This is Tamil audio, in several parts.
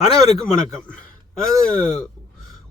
அனைவருக்கும் வணக்கம். அதாவது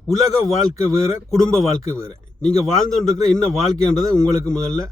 உலக வாழ்க்கை வேறு குடும்ப வாழ்க்கை வேறு. நீங்கள் வாழ்ந்துட்டுருக்கிற என்ன வாழ்க்கைன்றதை உங்களுக்கு முதல்ல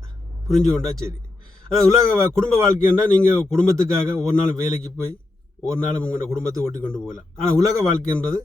புரிஞ்சு கொண்டா சரி. அதாவது உலக வா- குடும்ப வாழ்க்கைன்றா நீங்கள் குடும்பத்துக்காக ஒரு நாள் வேலைக்கு போய் ஒரு நாள் உங்களோட குடும்பத்தை ஓட்டி கொண்டு போகலாம். ஆனால் உலக வாழ்க்கைன்றது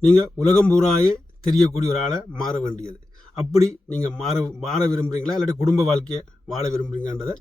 நீங்கள் உலகம் பூராயே தெரியக்கூடிய ஒரு ஆளை மாற வேண்டியது. அப்படி நீங்கள் மாற மாற விரும்புகிறீங்களா இல்லாட்டி குடும்ப வாழ்க்கையை வாழ விரும்புகிறீங்கன்றதை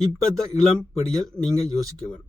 இப்போத்த இளம் படியல் நீங்கள் யோசிக்க வேணும்.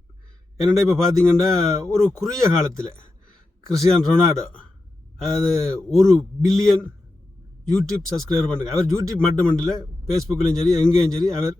என்னடா இப்போ பார்த்தீங்கன்னா ஒரு குறுகிய காலத்தில் கிறிஸ்டியான் ரொனால்டோ. அதாவது ஒரு பில்லியன் யூடியூப் சப்ஸ்கிரைபர் பண்ணுங்க. அவர் யூடியூப் மட்டுமல்ல ஃபேஸ்புக்லேயும் சரி எங்கேயும் சரி அவர்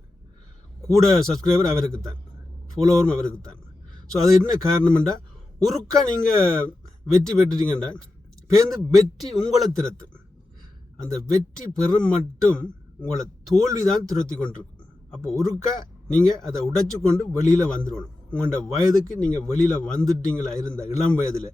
கூட சப்ஸ்கிரைபர் அவருக்கு தான் ஃபாலோவரும் அவருக்கு தான் ஸோ அது என்ன காரணம்டா ஒருக்கா நீங்கள் வெற்றி பெற்றுட்டீங்கண்டா பேருந்து வெற்றி உங்களை திறத்தும். அந்த வெற்றி பெறும் மட்டும் உங்களை தோல்வி தான் துரத்தி கொண்டிருக்கும். அப்போ ஒருக்கா நீங்கள் அதை உடைச்சி கொண்டு வெளியில் வந்துடணும் உங்களோட வயதுக்கு நீங்கள் வெளியில் வந்துட்டீங்களா இருந்த இளம் வயதில்.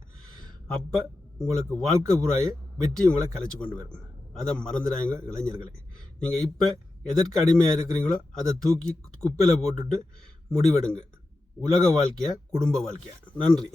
அப்போ உங்களுக்கு வாழ்க்கை புறாய வெற்றி உங்களை கலைச்சி கொண்டு வரும். அதை மறந்துடாங்க இளைஞர்களே. நீங்கள் இப்போ எதற்கு அடிமையாக இருக்கிறீங்களோ அதை தூக்கி குப்பையில் போட்டுட்டு முடிவெடுங்க. உலக வாழ்க்கையா குடும்ப வாழ்க்கையா? நன்றி.